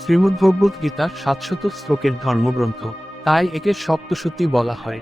শ্রীমদ্ভগবত গীতা সাতশত শ্লোকের ধর্মগ্রন্থ। তাই একে সপ্তশতী বলা হয়।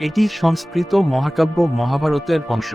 এটি সংস্কৃত মহাকাব্য মহাভারতের অংশ।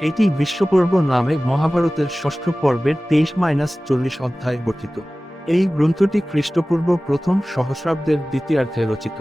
এটি বিশ্বপর্ব নামে মহাভারতের ষষ্ঠ পর্বের তেইশ মাইনাস চল্লিশ অধ্যায় গঠিত। এই গ্রন্থটি খ্রিস্টপূর্ব প্রথম সহস্রাব্দের দ্বিতীয়ার্ধে রচিত।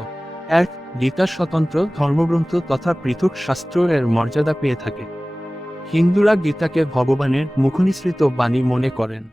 এক, গীতা স্বতন্ত্র ধর্মগ্রন্থ তথা পৃথক শাস্ত্র এর মর্যাদা পেয়ে থাকে। হিন্দুরা গীতাকে ভগবানের মুখনিসৃত বাণী মনে করেন।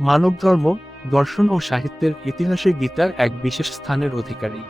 মানব ধর্ম দর্শন ও সাহিত্যের ইতিহাসে গীতার এক বিশেষ স্থানের অধিকারী।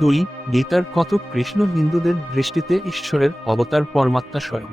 দুই, গীতার কতক কৃষ্ণ হিন্দুদের দৃষ্টিতে ঈশ্বরের অবতার পরমাত্মা স্বয়ং।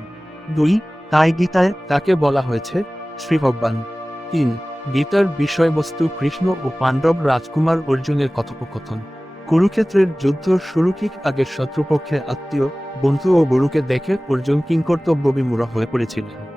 দুই, তাই গীতায় তাকে বলা হয়েছে শ্রী ভগবান তিন, গীতার বিষয়বস্তু কৃষ্ণ ও পাণ্ডব রাজকুমার অর্জুনের কথোপকথন। কুরুক্ষেত্রের যুদ্ধ শুরু ঠিক আগের শত্রুপক্ষের আত্মীয়, বন্ধু ও গুরুকে দেখে অর্জুন কিংকর্তব্য বিমূঢ় হয়ে পড়েছিলেন।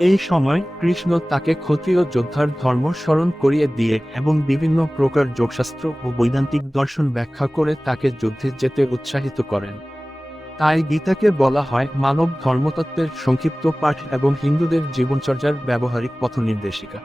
এই সময় কৃষ্ণ তাকে ক্ষত্রিয় যোদ্ধার ধর্ম স্মরণ করিয়ে দিয়ে এবং বিভিন্ন প্রকার যোগশাস্ত্র ও বৈদান্তিক দর্শন ব্যাখ্যা করে তাকে যুদ্ধে যেতে উৎসাহিত করেন। তাই গীতাকে বলা হয় মানব ধর্মতত্ত্বের সংক্ষিপ্ত পাঠ এবং হিন্দুদের জীবনচর্যার ব্যবহারিক পথনির্দেশিকা।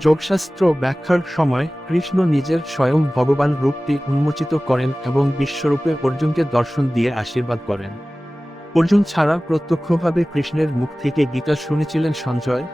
যোগশাস্ত্র ব্যাখ্যার সময় কৃষ্ণ নিজের স্বয়ং ভগবান রূপটি উন্মোচিত করেন এবং বিশ্বরূপে অর্জুনকে দর্শন দিয়ে আশীর্বাদ করেন। অর্জুন ছাড়া প্রত্যক্ষভাবে কৃষ্ণের মুখ থেকে গীতা শুনেছিলেন সঞ্জয়।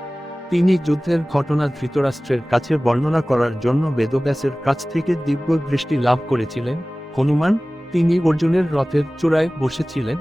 তিনি যুদ্ধের ঘটনা ধৃতরাষ্ট্রের কাছে বর্ণনা করার জন্য বেদব্যাসের কাছ থেকে দিব্য দৃষ্টি লাভ করেছিলেন। হনুমান, তিনি অর্জুনের রথের চূড়ায় বসেছিলেন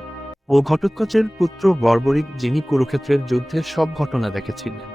ও ঘটোৎকচের পুত্র বর্বরিক যিনি কুরুক্ষেত্রের যুদ্ধের সব ঘটনা দেখেছিলেন।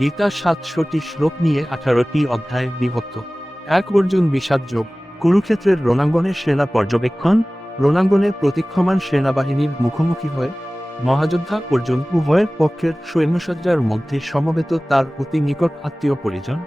গীতা সাতশোটি শ্লোক নিয়ে আঠারোটি অধ্যায়ে বিভক্ত। এক অর্জুন বিষাদ যোগ, কুরুক্ষেত্রের রণাঙ্গনের সেনা পর্যবেক্ষণ রণাঙ্গনে প্রতীক্ষমান সেনাবাহিনীর মুখোমুখি হয়ে মহাযোদ্ধা অর্জুন উভয়ের পক্ষের সৈন্যসজ্জার মধ্যে সমবেত তার অতি নিকট আত্মীয় পরিজন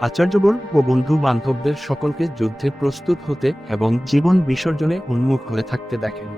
আচার্যবর ও বন্ধু বান্ধবদের সকলকে যুদ্ধে প্রস্তুত হতে এবং জীবন বিসর্জনে উন্মুখ হয়ে থাকতে দেখেন।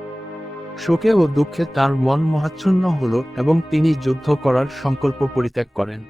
শোকে ও দুঃখে তার মন মহাচ্ছন্ন হল এবং তিনি যুদ্ধ করার সংকল্প পরিত্যাগ করেন।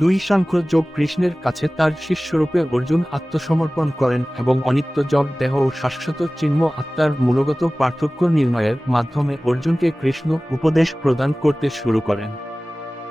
দুই সাংখ্য যোগ কৃষ্ণের কাছে তার শিষ্যরূপে অর্জুন আত্মসমর্পণ করেন এবং অনিত্য জগ দেহ ও শাশ্বত চিহ্ন আত্মার মূলগত পার্থক্য নির্ণয়ের মাধ্যমে অর্জুনকে কৃষ্ণ উপদেশ প্রদান করতে শুরু করেন।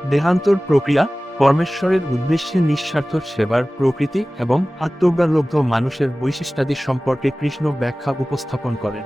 দেহান্তর প্রক্রিয়া, পরমেশ্বরের উদ্দেশ্যে নিঃস্বার্থ সেবার প্রকৃতি এবং আত্মজ্ঞানলব্ধ মানুষের বৈশিষ্ট্যাদি সম্পর্কে কৃষ্ণ ব্যাখ্যা উপস্থাপন করেন।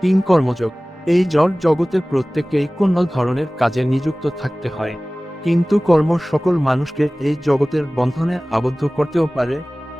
তিন কর্মযোগ, এই জড় জগতের প্রত্যেককেই কোনো ধরনের কাজে নিযুক্ত থাকতে হয়? কিন্তু কর্ম সকল মানুষকে এই জগতের বন্ধনে আবদ্ধ করতেও পারে,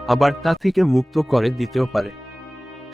আবার তা থেকে মুক্ত করে দিতেও পারে।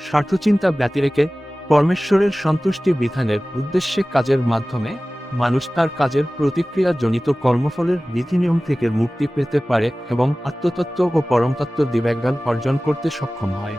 স্বার্থচিন্তা ব্যতিরেকে পরমেশ্বরের সন্তুষ্টি বিধানের উদ্দেশ্যে কাজের মাধ্যমে মানুষ তার কাজের প্রতিক্রিয়া জনিত কর্মফলের বিধিনিয়ম থেকে মুক্তি পেতে পারে এবং আত্মতত্ত্ব ও পরমতত্ত্ব দিব্যাজ্ঞান অর্জন করতে সক্ষম হয়।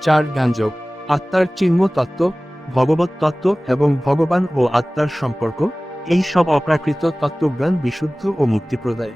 চার জ্ঞানযোগ, আত্মার চিহ্ন তত্ত্ব ভগবত তত্ত্ব এবং ভগবান ও আত্মার সম্পর্ক। এই সব অপ্রাকৃত তত্ত্বজ্ঞান বিশুদ্ধ ও মুক্তিপ্রদায়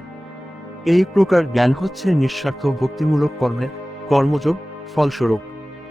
এই প্রকার জ্ঞান হচ্ছে নিঃস্বার্থ ভক্তিমূলক কর্মের কর্মযোগ, ফলস্বরূপ।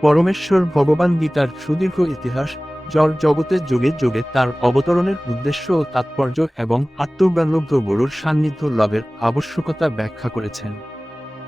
পরমেশ্বর ভগবান গীতার সুদীর্ঘ ইতিহাস জড় জগতের যুগে যুগে তার অবতরণের উদ্দেশ্য ও তাৎপর্য এবং আত্মজ্ঞানলব্ধ গরুর সান্নিধ্য লাভের আবশ্যকতা ব্যাখ্যা করেছেন।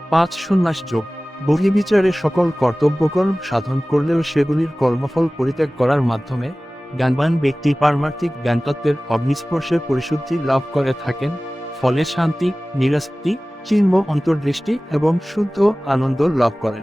পাঁচ সন্ন্যাস যোগ। বহিবিচারে সকল কর্তব্যকর্ম সাধন করলেও সেগুলির কর্মফল পরিত্যাগ করার মাধ্যমে জ্ঞানবান ব্যক্তি পারমার্থিক জ্ঞানতত্ত্বের অগ্নিস্পর্শে পরিশুদ্ধি লাভ করে থাকেন, ফলে শান্তি নিরাস্তি চিন্ম, অন্তর্দৃষ্টি এবং শুদ্ধ আনন্দ লাভ করেন।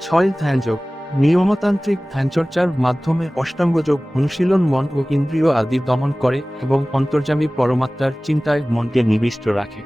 ছয় ধ্যানযোগ। নিয়মতান্ত্রিক ধ্যানচর্চার মাধ্যমে অষ্টাঙ্গযোগ, অনুশীলন মন ও ইন্দ্রিয় আদি দমন করে এবং অন্তর্যামী পরমাত্মার চিন্তায় মনকে নিবিষ্ট রাখে।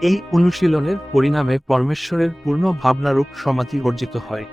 এই অনুশীলনের পরিণামে পরমেশ্বরের পূর্ণ ভাবনারূপ সমাধি অর্জিত হয়।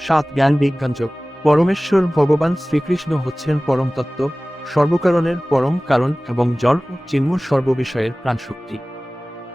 সাত জ্ঞান বিজ্ঞানযোগ। পরমেশ্বর ভগবান শ্রীকৃষ্ণ হচ্ছেন পরম তত্ত্ব সর্বকারণের পরম কারণ এবং ও চিন্ম সর্ববিষয়ের প্রাণশক্তি।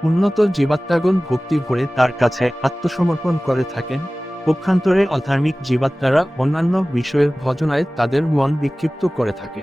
উন্নত জীবাত্মাগণ ভক্তি ভরে তার কাছে আত্মসমর্পণ করে থাকেন। পক্ষান্তরে অধার্মিক জীবাত্মারা অন্যান্য বিষয়ের ভজনায় তাদের মন বিক্ষিপ্ত করে থাকে।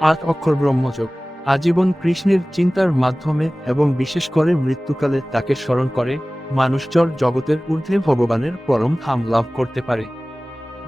আট অক্ষর ব্রহ্মযোগ, আজীবন কৃষ্ণের চিন্তার মাধ্যমে এবং বিশেষ করে মৃত্যুকালে তাকে স্মরণ করে মানুষজর জগতের ঊর্ধ্বে ভগবানের পরম ধাম লাভ করতে পারে।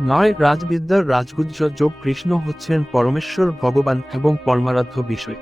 নয় রাজবিদ্যার রাজগুজ্জ যোগ কৃষ্ণ হচ্ছেন পরমেশ্বর ভগবান এবং পরমারাধ্য বিষয়।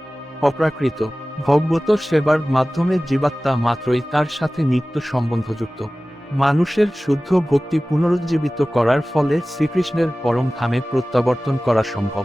অপ্রাকৃত, ভগবত সেবার মাধ্যমে জীবাত্মা মাত্রই তার সাথে নিত্য সম্বন্ধযুক্ত। মানুষের শুদ্ধ ভক্তি পুনরুজ্জীবিত করার ফলে শ্রীকৃষ্ণের পরম ধামে প্রত্যাবর্তন করা সম্ভব।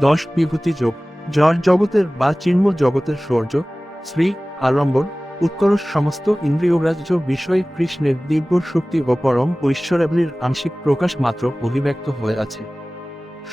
দশ বিভূতি যোগ জড় জগতের বা চিন্ম জগতের সৌর্য, শ্রী আড়ম্বর উৎকর্ষ সমস্ত ইন্দ্রিয়গ্রাহ্য বিষয়ে কৃষ্ণের দিব্য শক্তি ও পরম ঐশ্বরাবলীর আংশিক প্রকাশ মাত্র অভিব্যক্ত হয়ে আছে।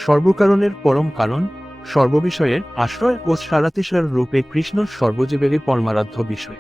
সর্বকারণের পরম কারণ, সর্ববিষয়ের আশ্রয় ও সারাতিসার রূপে কৃষ্ণ সর্বজীবেরই পরমারাধ্য বিষয়।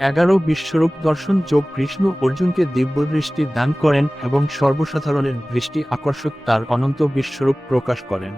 এগারো বিশ্বরূপ দর্শন যোগ কৃষ্ণ অর্জুনকে দিব্য দৃষ্টি দান করেন এবং সর্বসাধারণের দৃষ্টি আকর্ষক তার অনন্ত বিশ্বরূপ প্রকাশ করেন।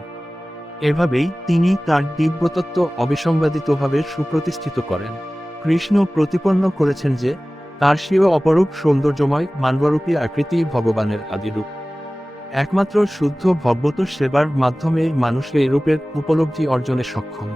এভাবেই তিনি তার দিব্যতত্ত্ব অবিসংবাদিতভাবে সুপ্রতিষ্ঠিত করেন। কৃষ্ণ প্রতিপন্ন করেছেন যে, তার স্বীয় অপরূপ সৌন্দর্যময় মানবরূপী আকৃতি ভগবানের আদিরূপ। একমাত্র শুদ্ধ ভগবত সেবার মাধ্যমে মানুষ এই রূপের উপলব্ধি অর্জনে সক্ষম।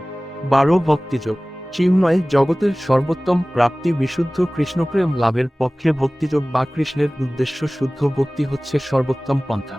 বারো ভক্তিযোগ। চিন্ময় জগতের সর্বোত্তম প্রাপ্তি বিশুদ্ধ কৃষ্ণপ্রেম লাভের পক্ষে ভক্তিযোগ বা কৃষ্ণের উদ্দেশ্য শুদ্ধ ভক্তি হচ্ছে সর্বোত্তম পন্থা।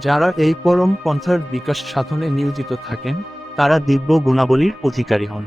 যারা এই পরম পন্থার বিকাশ সাধনে নিয়োজিত থাকেন, তারা দিব্য গুণাবলীর অধিকারী হন।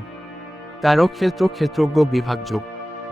তারও ক্ষেত্র ক্ষেত্রজ্ঞ বিভাগযোগ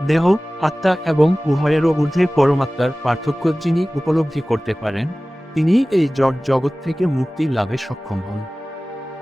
দেহ, আত্মা এবং উভয়েরও ঊর্ধ্বে পরমাত্মার পার্থক্য যিনি উপলব্ধি করতে পারেন তিনি এই জড় জগৎ থেকে মুক্তি লাভে সক্ষম হন।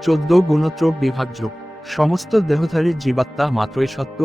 চোদ্দ গুণত্র বিভাগযোগ সমস্ত দেহধারী জীবাত্মা মাত্রই সত্য,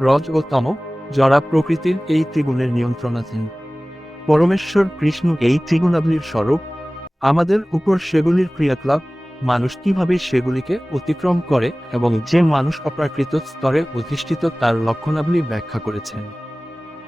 রজ ও তম, যারা প্রকৃতির এই ত্রিগুণের নিয়ন্ত্রণাধীন। পরমেশ্বর, কৃষ্ণ এই ত্রিগুণাবলীর স্বরূপ। আমাদের উপর সেগুলির ক্রিয়াকলাপ মানুষ কীভাবে সেগুলিকে অতিক্রম করে এবং যে মানুষ অপ্রাকৃত স্তরে অধিষ্ঠিত তার লক্ষণাবলী ব্যাখ্যা করেছেন।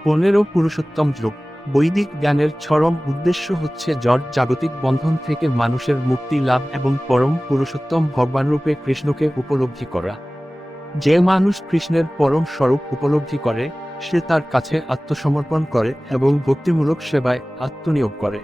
পনেরো পুরুষোত্তম যুগ। বৈদিক জ্ঞানের চরম উদ্দেশ্য হচ্ছে জড় জাগতিক বন্ধন থেকে মানুষের মুক্তি লাভ এবং পরম পুরুষোত্তম ভগবানরূপে কৃষ্ণকে উপলব্ধি করা। যে মানুষ কৃষ্ণের পরম স্বরূপ উপলব্ধি করে, সে তার কাছে আত্মসমর্পণ করে এবং ভক্তিমূলক সেবায় আত্মনিয়োগ করে।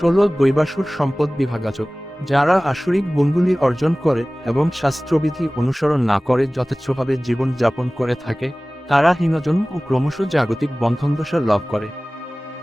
ষোলো দৈবাসুর সম্পদ বিভাগাচক যারা আসরিক গুণগুলি অর্জন করে এবং শাস্ত্রবিধি অনুসরণ না করে যথেচ্ছভাবে জীবন যাপন করে থাকে, তারা হীনজন ও ক্রমশ জাগতিক বন্ধনদশা লাভ করে।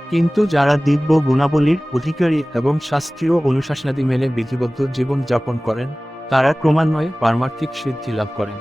কিন্তু যারা দিব্য গুণাবলীর অধিকারী এবং শাস্ত্রীয় অনুশাসনাদি মেনে বিধিবদ্ধ জীবন যাপন করেন, তারা ক্রমান্বয়ে পারমার্থিক সিদ্ধি লাভ করেন।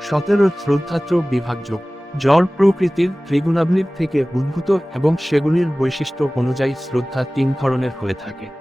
সতেরো শ্রদ্ধাত্র বিভাগযোগ, জড় প্রকৃতির ত্রিগুণাবলীর থেকে উদ্ভূত এবং সেগুলির বৈশিষ্ট্য অনুযায়ী শ্রদ্ধা তিন ধরনের হয়ে থাকে।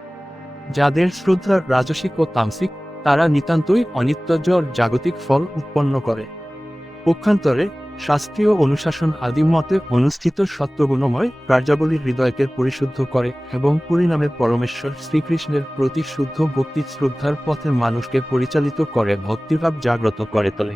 যাদের শ্রদ্ধা রাজসিক ও তামসিক, তারা নিতান্তই অনিত্যজর জাগতিক ফল উৎপন্ন করে। পক্ষান্তরে, শাস্ত্রীয় অনুশাসন আদি মতে অনুষ্ঠিত সত্যগুণময় কার্যাবলী হৃদয়কে পরিশুদ্ধ করে এবং পরিণামে পরমেশ্বর শ্রীকৃষ্ণের প্রতি শুদ্ধ ভক্তি শ্রদ্ধার পথে মানুষকে পরিচালিত করে ভক্তিভাব জাগ্রত করে তোলে।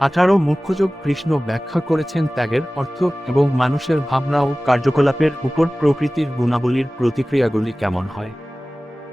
আঠারো মুখ্যযোগ কৃষ্ণ ব্যাখ্যা করেছেন ত্যাগের অর্থ এবং মানুষের ভাবনা ও কার্যকলাপের উপর প্রকৃতির গুণাবলীর প্রতিক্রিয়াগুলি কেমন হয়।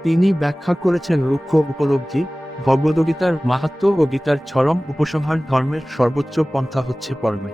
তিনি ব্যাখ্যা করেছেন রুক্ষ উপলব্ধি, ভগবদ্গীতার মাহাত্ম ও গীতার চরম উপসংহার ধর্মের সর্বোচ্চ পন্থা হচ্ছে কর্মে